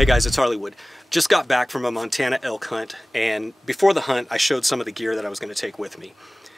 Hey guys, it's Harleywood. Just got back from a Montana elk hunt, and before the hunt, I showed some of the gear that I was going to take with me.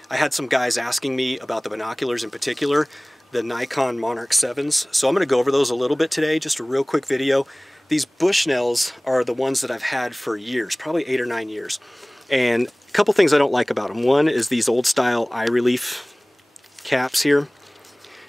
I had some guys asking me about the binoculars in particular, the Nikon Monarch 7s, so I'm going to go over those a little bit today, just a real quick video. These Bushnells are the ones that I've had for years, probably eight or nine years. And a couple things I don't like about them. One is these old style eye relief caps here.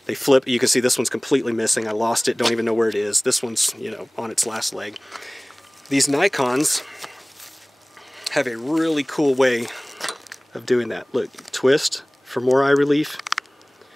They flip, you can see this one's completely missing. I lost it, don't even know where it is. This one's, you know, on its last leg. These Nikons have a really cool way of doing that. Look, twist for more eye relief.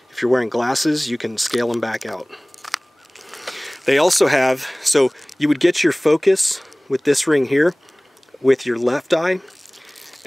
If you're wearing glasses, you can scale them back out. They also have, so you would get your focus with this ring here with your left eye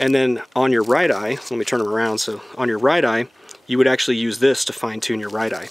and then on your right eye, let me turn them around, so on your right eye, you would actually use this to fine tune your right eye.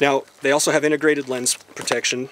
Now, they also have integrated lens protection.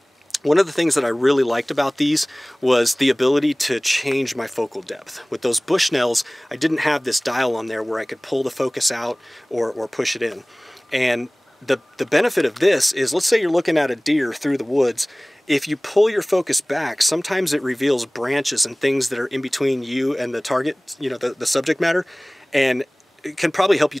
One of the things that I really liked about these was the ability to change my focal depth. With those Bushnells, I didn't have this dial on there where I could pull the focus out or, or push it in. And the, the benefit of this is, let's say you're looking at a deer through the woods, if you pull your focus back, sometimes it reveals branches and things that are in between you and the target, you know, the, the subject matter. And it can probably help you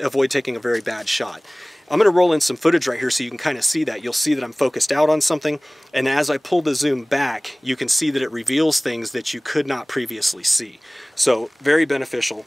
avoid taking a very bad shot. I'm going to roll in some footage right here so you can kind of see that. You'll see that I'm focused out on something, and as I pull the zoom back, you can see that it reveals things that you could not previously see. So very beneficial.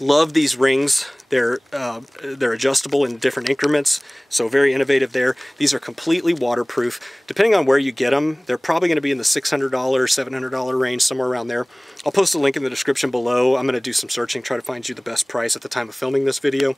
Love these rings. They're, uh, they're adjustable in different increments, so very innovative there. These are completely waterproof. Depending on where you get them, they're probably going to be in the $600, $700 range, somewhere around there. I'll post a link in the description below. I'm going to do some searching, try to find you the best price at the time of filming this video.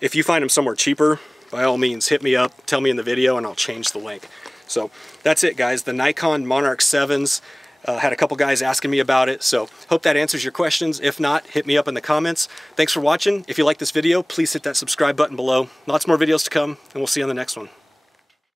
If you find them somewhere cheaper, by all means, hit me up, tell me in the video, and I'll change the link. So that's it, guys. The Nikon Monarch 7s. Uh, had a couple guys asking me about it, so hope that answers your questions. If not, hit me up in the comments. Thanks for watching. If you like this video, please hit that subscribe button below. Lots more videos to come, and we'll see you on the next one.